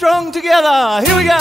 strong together. Here we go.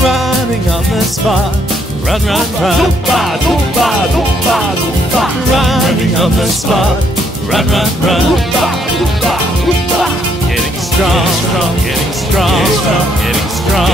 Running on the spot. Run, run, run. Zumba, zumba, zumba, zumba. Running on the spot. Run, run, run. Zumba, zumba, zumba. Getting strong, strong, getting strong, strong, getting strong,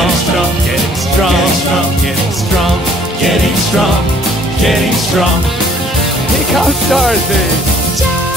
getting strong, getting strong, getting strong, getting strong. Here comes Dorothy.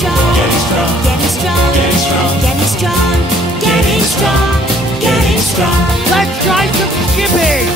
Getting strong, getting strong, getting strong, getting strong, getting strong, getting strong. Let's try some skipping.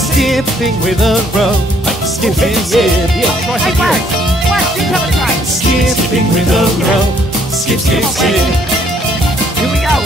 Skipping with a rope. Skipping, skip, yeah. Hey, Wes. Wes, you come and try. Skipping with a rope. Skip, skip, skip. Here we go.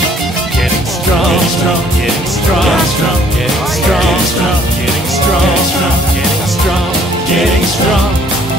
Getting strong, strong, getting strong, strong, getting strong, strong, getting strong, strong, getting strong, getting strong,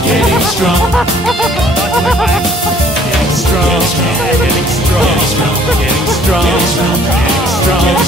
getting strong.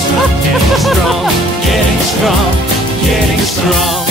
Strong, getting strong, getting strong, getting strong.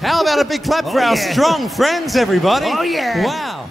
How about a big clap for oh, our yeah. strong friends, everybody? Oh, yeah. Wow.